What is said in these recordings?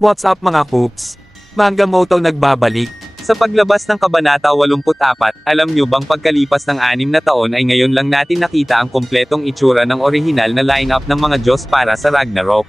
What's up mga poops? Manga Moto nagbabalik. Sa paglabas ng Kabanata 84, alam nyo bang pagkalipas ng anim na taon ay ngayon lang natin nakita ang kompletong itsura ng orihinal na lineup ng mga Diyos para sa Ragnarok.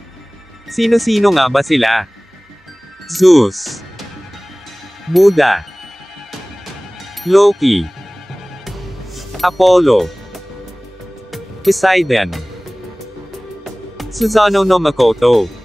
Sino-sino nga ba sila? Zeus Buddha Loki Apollo Poseidon Susanoo no Makoto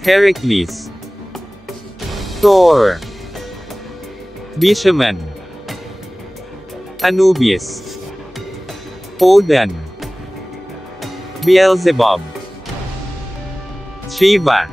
Heracles. Thor. Bishaman Anubis. Odin. Beelzebub. Shiva.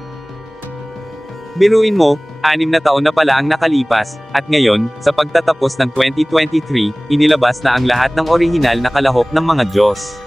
Biruin mo, anim na taon na pala ang nakalipas, at ngayon, sa pagtatapos ng 2023, inilabas na ang lahat ng orihinal na kalahok ng mga Diyos.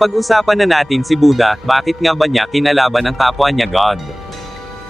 Pag-usapan na natin si Buddha, bakit nga ba niya kinalaban ang kapwa niya God?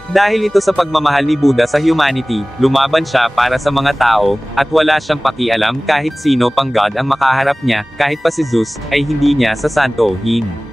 Dahil ito sa pagmamahal ni Buddha sa humanity, lumaban siya para sa mga tao, at wala siyang pakialam kahit sino pang God ang makaharap niya, kahit pa si Zeus, ay hindi niya sasantohin.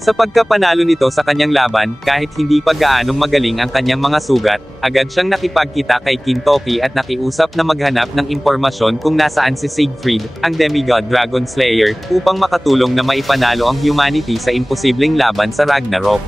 Sa pagkapanalo nito sa kanyang laban, kahit hindi pa gaanong magaling ang kanyang mga sugat, agad siyang nakipagkita kay Kintoki at nakiusap na maghanap ng impormasyon kung nasaan si Siegfried, ang demigod Dragon Slayer, upang makatulong na maipanalo ang humanity sa imposibleng laban sa Ragnarok.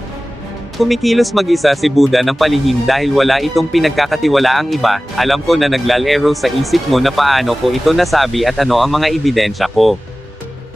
Kumikilos mag-isa si Buddha ng palihim dahil wala itong pinagkakatiwalaang iba, alam ko na naglalero sa isip mo na paano ko ito nasabi at ano ang mga ebidensya ko.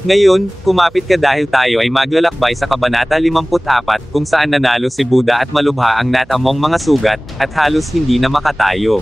Ngayon, kumapit ka dahil tayo ay maglalakbay sa Kabanata 54, kung saan nanalo si Buddha at malubha ang natamong mga sugat, at halos hindi na makatayo.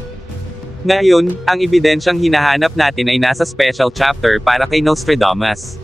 Ngayon, ang ebidensyang hinahanap natin ay nasa special chapter para kay Nostradamus.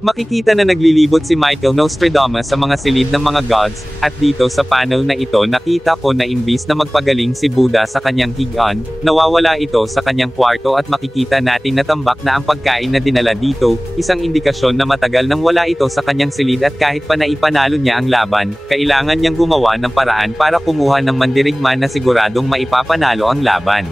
Makikita na naglilibot si Michael Nostradamus sa mga silid ng mga gods, at dito sa panel na ito nakita ko na imbis na magpagaling si Buddha sa kanyang higaan, nawawala ito sa kanyang kwarto at makikita natin na tambak na ang pagkain na dinala dito, isang indikasyon na matagal nang wala ito sa kanyang silid at kahit pa naipanalo niya ang laban, kailangan niyang gumawa ng paraan para kumuha ng mandirigman na siguradong maipapanalo ang laban.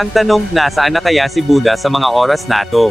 Ang tanong, nasaan na kaya si Buddha sa mga oras na to?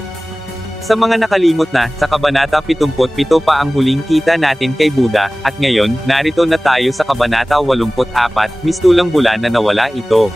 Sa mga nakalimot na, sa Kabanata 77 pa ang huling kita natin kay Buddha, at ngayon, narito na tayo sa Kabanata 84, mistulang bulan na nawala ito.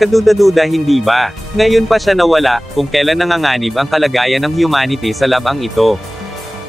Kaduda-duda hindi ba? Ngayon pa siya nawala, kung kailan nanganganib ang kalagayan ng humanity sa labang ito.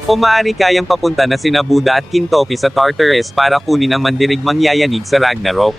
O maaari kayang papunta na sina Buddha at Kintoki sa Tartarus para kunin ang mandirigmang yayanig sa Ragnarok.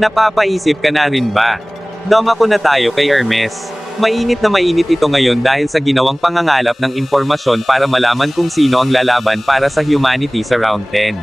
Napapaisip ka na rin ba? Dama ko na tayo kay Hermes. Mainit na mainit ito ngayon dahil sa ginawang pangangalap ng impormasyon para malaman kung sino ang lalaban para sa humanity sa round 10.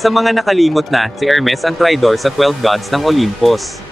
Sa mga nakalimot na, si Hermes ang tridor sa 12 gods ng Olympus.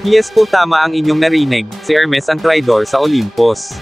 Yes po tama ang inyong narinig, si Hermes ang tridor sa Olympus.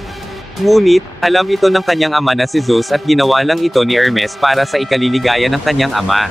Ngunit, alam ito ng kanyang ama na si Zeus at ginawa lang ito ni Hermes para sa ikaliligaya ng kanyang ama.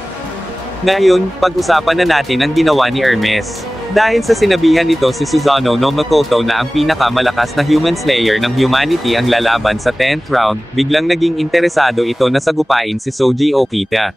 Ngayon, pag-usapan na natin ang ginawa ni Hermes. Dahil sa sinabihan nito si Susanoo no Makoto na ang pinakamalakas na human slayer ng humanity ang lalaban sa 10th round, biglang naging interesado ito na sagupain si Soji Okita.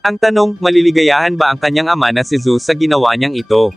Ang tanong, maliligayahan ba ang kanyang ama na si Zeus sa ginawa niyang ito?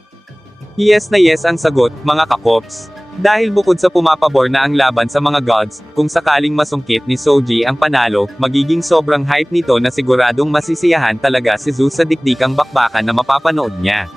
Yes na yes ang sagot, mga kakops. Dahil bukod sa pumapabor na ang laban sa mga gods, kung sakaling masungkit ni Soji ang panalo, magiging sobrang hype nito na siguradong masisiyahan talaga si Zeus sa dikdikang bakbakan na mapapanood niya.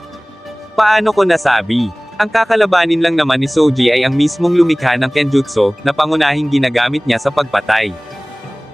Paano ko nasabi? Ang kakalabanin lang naman ni Soji ay ang mismong lumikha ng Kenjutsu, na pangunahing ginagamit niya sa pagpatay.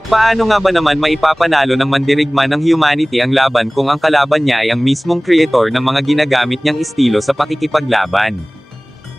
Paano nga ba naman maipapanalo ng mandirigma ng humanity ang laban kung ang kalaban niya ay ang mismong creator ng mga ginagamit niyang estilo sa pakikipaglaban?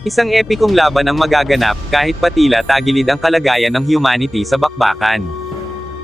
Isang epikong laban ang magaganap, kahit patila tagilid ang kalagayan ng humanity sa bakbakan.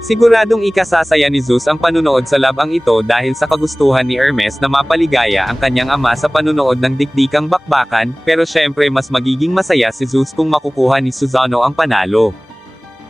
Siguradong ikasasaya ni Zeus ang panunood sa labang ito dahil sa kagustuhan ni Hermes na mapaligaya ang kanyang ama sa panunood ng dikdikang bakbakan, pero syempre mas magiging masaya si Zeus kung makukuha ni Susanoo ang panalo.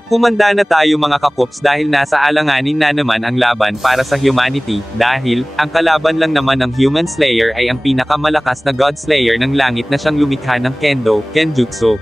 Humanda na tayo mga kakups dahil nasa alanganin na naman ang laban para sa humanity, dahil, ang kalaban lang naman ng Human Slayer ay ang pinakamalakas na God Slayer ng langit na siyang lumikha ng Kendo, Kenjutsu.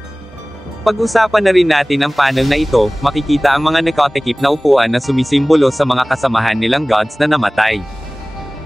Pag-usapan na rin natin ang panel na ito, makikita ang mga nakatekip na upuan na sumisimbolo sa mga kasamahan nilang gods na namatay.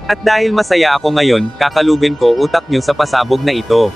At dahil masaya ako ngayon, kakalugin ko utak nyo sa pasabog na ito.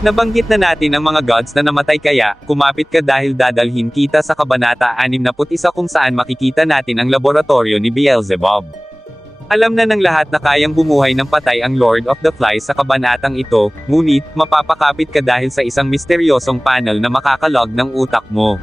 Nabanggit na natin ang mga gods na namatay kaya, kumapit ka dahil dadalhin kita sa Kabanata 61 kung saan makikita natin ang laboratorio ni Beelzebub. Alam na ng lahat na kayang bumuhay ng patay ang Lord of the Flies sa kabanatang ito, ngunit, mapapakapit ka dahil sa isang misteryosong panel na makakalog ng utak mo.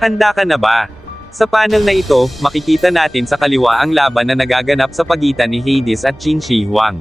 Handa ka na ba? Sa panel na ito, makikita natin sa kaliwa ang laban na nagaganap sa pagitan ni Hades at Qin Shi Huang.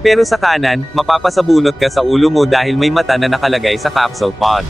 Pero sa kanan, mapapasabunot ka sa ulo mo dahil may mata na nakalagay sa capsule pod.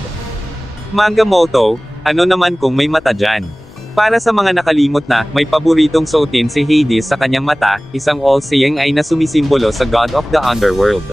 Manga motto, ano naman kung may mata dyan? Para sa mga nakalimot na, may paboritong suotin si Hades sa kanyang mata, isang all-seeing eye na sumisimbolo sa God of the Underworld.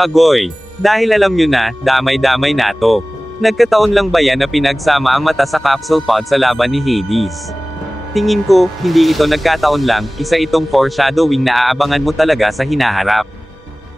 Agoy! Dahil alam nyo na, damay-damay na to. Nagkataon lang ba yan na pinagsama ang mata sa capsule pod sa laban ni Hades? Tingin ko, hindi ito nagkataon lang, isa itong foreshadowing na aabangan mo talaga sa hinaharap.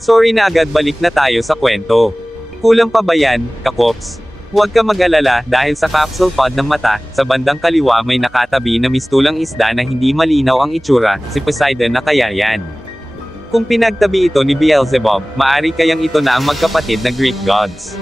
Sorry na agad balik na tayo sa kwento. Kulang pa ba yan, kakops? Huwag ka mag-alala dahil sa capsule pod ng mata, sa bandang kaliwa may nakatabi na mistulang isda na hindi malinaw ang itsura, si Poseidon na kaya yan. Kung pinagtabi ito ni Beelzebub, maari kayang ito na ang magkapatid na Greek gods.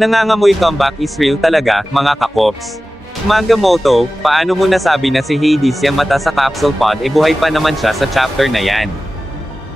Nangangamoy comeback is real talaga, mga kakops. Manga motto, paano mo nasabi na si Hades yung mata sa capsule pod e buhay pa naman siya sa chapter na yan?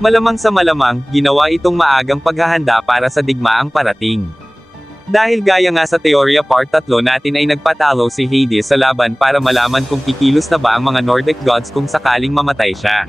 Malamang sa malamang, ginawa itong maagang paghahanda para sa digmaang parating. Dahil gaya nga sa teorya part 3 natin ay nagpatalo si Hades sa laban para malaman kung kikilos na ba ang mga Nordic gods kung sakaling mamatay siya.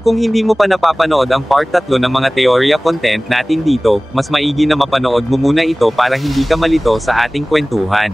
Kung hindi mo pa napapanood ang part 3 ng mga teorya content natin dito, mas maigi na mapanood mo muna ito para hindi ka malito sa ating kwentuhan.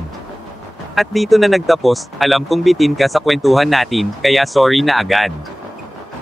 At dito na nagtapos, alam kong bitin ka sa kwentuhan natin, kaya sorry na agad.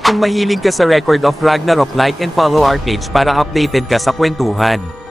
Kung mahilig ka sa Record of Ragnarok like and follow our page para updated ka sa kwentuhan.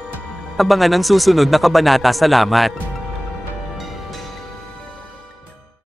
Abangan ang susunod na kabanata salamat.